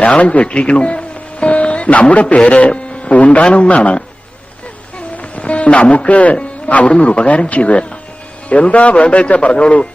ധാരാളം കേട്ടിരിക്കണു നമ്മുടെ പേര് പൂന്താനം എന്നാണ്. നമുക്ക് അവിടുന്ന് ഒരു ഉപകാരം ചെയ്തു തരണം. എന്താ വേണ്ട പറഞ്ഞോളൂ.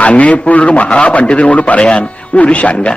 അങ്ങേപ്പോഴൊരു മഹാപണ്ഡിതനോട് പറയാൻ ഒരു ശങ്ക.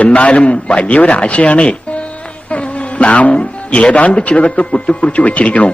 എന്നാലും വലിയൊരാശയാണേ. നാം ഏതാണ്ട് ചിലതൊക്കെ കുത്തിക്കുറിച്ച് വെച്ചിരിക്കണു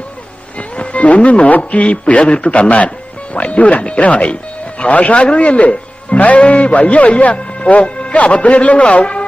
ഒന്ന് നോക്കി പിഴ തീർത്ത് തന്നാൽ വലിയൊരു അനുഗ്രഹമായി. ഭാഷാകൃതിയല്ലേ? വയ്യ വയ്യ. ഒക്കെ അബദ്ധചരിലങ്ങളാവും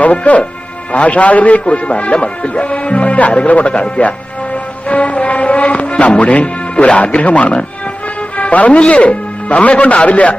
നമുക്ക് ഭാഷാകൃതിയെ കുറിച്ച് നല്ല മനസ്സില്ല. മറ്റാരെങ്കിലും കൊണ്ട് കാണിക്കുക. നമ്മുടെ ഒരാഗ്രഹമാണ്. പറഞ്ഞില്ലേ? നമ്മെ കൊണ്ടാവില്ല.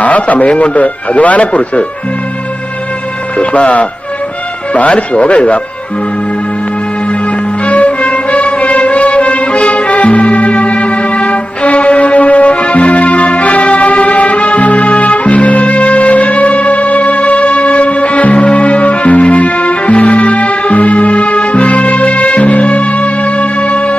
ആ സമയം കൊണ്ട് ഭഗവാനെ കുറിച്ച് കൃഷ്ണ നാല് ശ്ലോകം എഴുതാം.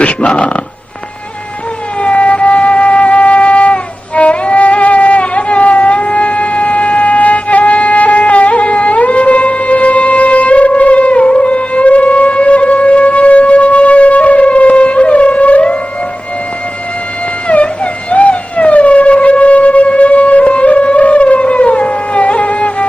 കൃഷ്ണ.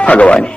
ഭഗവാനെ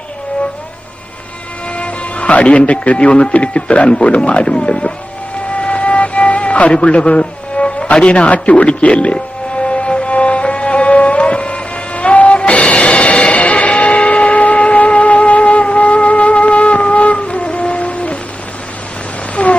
അടിയന്റെ കൃതി ഒന്ന് തിരുത്തിത്തരാൻ പോലും ആരുമില്ലല്ലോ. അറിവുള്ളവർ അടിയനെ ആട്ടി ഓടിക്കുകയല്ലേ?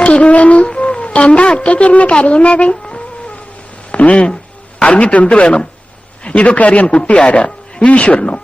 തിരുവേണി എന്താ ഒറ്റയ്ക്കിരുന്ന് കരയുന്നത്? അറിഞ്ഞിട്ട് എന്ത് വേണം? ഇതൊക്കെ അറിയാൻ കുട്ടി ആരാ? ഈശ്വരനോ?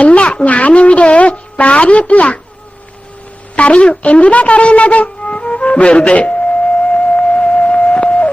അല്ല ഞാനിവിടെ ഭാര്യത്തിയാ പറയൂ എന്തിനാ കരയുന്നത്? വെറുതെ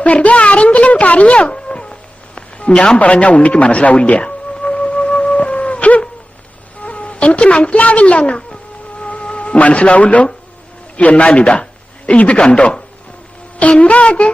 വെറുതെ ആരെങ്കിലും കരയോ? ഞാൻ പറഞ്ഞ ഉണ്ണിക്ക് മനസ്സിലാവില്ല. എനിക്ക് മനസ്സിലാവില്ലെന്നോ? മനസ്സിലാവൂല്ലോ? എന്നാൽ ഇതാ ഇത് കണ്ടോ? എന്താ അത്?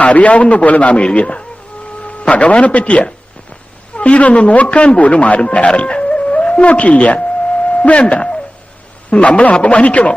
അറിയാവുന്ന പോലെ നാം എഴുതിയതാ. ഭഗവാനെ പറ്റിയ. ഇതൊന്ന് നോക്കാൻ പോലും ആരും തയ്യാറല്ല. നോക്കിയില്ല. വേണ്ട. നമ്മൾ അപമാനിക്കണോ?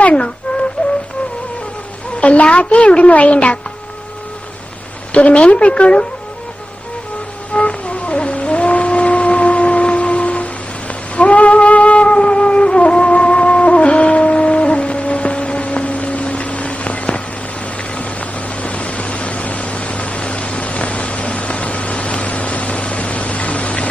സങ്കടപ്പെടണോ എല്ലാത്തിനും ഇവിടുന്ന് വഴിയുണ്ടാക്കും തിരുമേനി പോയിക്കോളൂ.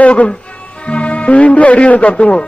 രോഗം വീണ്ടും അടിയിൽ തട്ടുമോ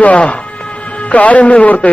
കൃഷ്ണ കാരുണ്യമോർത്തെ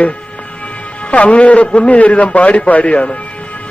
അങ്ങയുടെ പുണ്യചരിതം പാടി പാടിയാണ്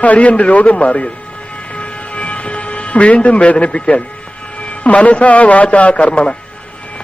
അടിയന്റെ രോഗം മാറിയത്. വീണ്ടും വേദനിപ്പിക്കാൻ മനസാ വാചാ കർമ്മണ.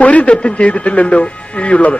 ഒരു തെറ്റും ചെയ്തിട്ടില്ലല്ലോ ഈയുള്ളത്.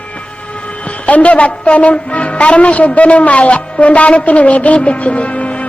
എന്റെ ഭക്തനും പരമശുദ്ധനുമായ പൂന്താനത്തിന് വേദനിപ്പിച്ചില്ലേ?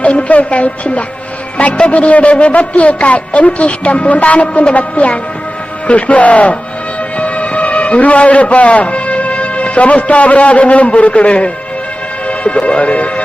എനിക്ക് സഹിച്ചില്ല. ഭട്ടതിരിയുടെ വിഭക്തിയേക്കാൾ എനിക്കിഷ്ടം പൂന്താനത്തിന്റെ ഭക്തിയാണ്. കൃഷ്ണ ഗുരുവായൂരപ്പ. സമസ്താപരാധങ്ങളും പൊറുക്കണേ. ഭഗവാനെ.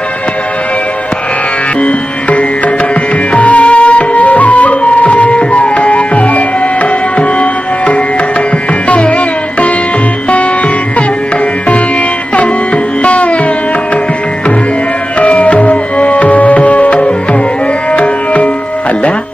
അല്ല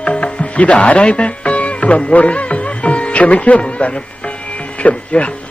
ഇതാരായത്? നമ്മോട് ക്ഷമിക്കുക ക്ഷമിക്കുക.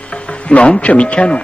നോം ക്ഷമിക്കാനോ?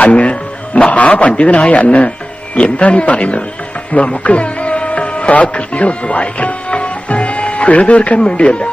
അങ്ങ് മഹാപണ്ഡിതനായ അങ്ങ് എന്താണ് ഈ പറയുന്നത്? നമുക്ക് ആ കൃതികളൊന്ന് വായിക്കണം. പിഴ തീർക്കാൻ വേണ്ടിയല്ല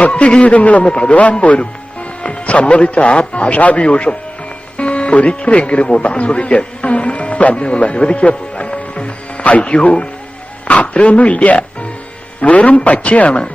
ഭക്തിഗീതങ്ങളെന്ന് ഭഗവാൻ പോലും സമ്മതിച്ച ആ ഭാഷാഭിയൂഷം ഒരിക്കലെങ്കിലും ഒന്ന് ആസ്വദിക്കാൻ നമ്മെ ഒന്ന് അനുവദിക്കാൻ പോകാൻ അയ്യോ അത്രയൊന്നും ഇല്ല. വെറും പച്ചയാണ്.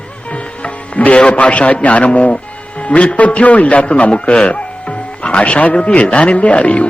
ദേവഭാഷാ ജ്ഞാനമോ വിൽപ്പത്തിയോ ഇല്ലാത്ത നമുക്ക് ഭാഷാകൃതി എഴുതാനല്ലേ അറിയൂ.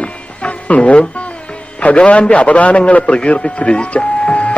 ഭഗവാന്റെ അവദാനങ്ങളെ പ്രകീർത്തിച്ച് രചിച്ച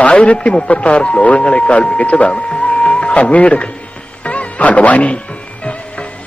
ആയിരത്തി മുപ്പത്തി ആറ് ശ്ലോകങ്ങളെക്കാൾ മികച്ചതാണ് അങ്ങയുടെ കൃതി. ഭഗവാനെ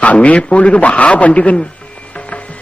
അങ്ങയെപ്പോലൊരു മഹാപണ്ഡിതൻ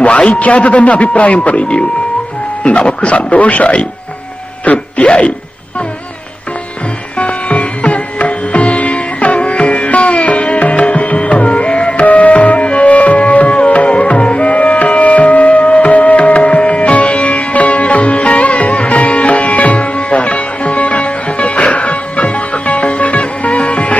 വായിക്കാതെ തന്നെ അഭിപ്രായം പറയുകയോ? നമുക്ക് സന്തോഷമായി തൃപ്തിയായി.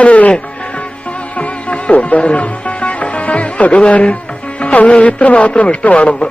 ഭഗവാനെ. ഭഗവാന് അങ്ങ് ഇത്രമാത്രം ഇഷ്ടമാണെന്ന്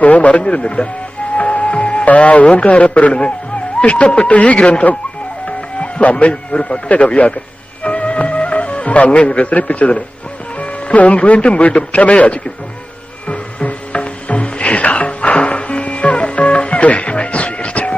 നോം അറിഞ്ഞിരുന്നില്ല. ആ ഓങ്കാരപ്പൊരുളിന് ഇഷ്ടപ്പെട്ട ഈ ഗ്രന്ഥം നമ്മയും ഒരു ഭക്തകവിയാക്കാൻ അങ്ങനെ വ്യസനിപ്പിച്ചതിന് നോം വീണ്ടും വീണ്ടും ക്ഷമയാചിക്കുന്നു.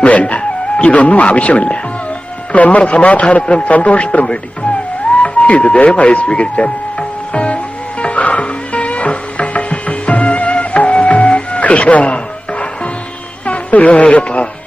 വേണ്ട ഇതൊന്നും ആവശ്യമില്ല. നമ്മുടെ സമാധാനത്തിനും സന്തോഷത്തിനും വേണ്ടി ഇത് ദയവായി സ്വീകരിച്ചാൽ കൃഷ്ണ ഗുരുവായൂരപ്പ.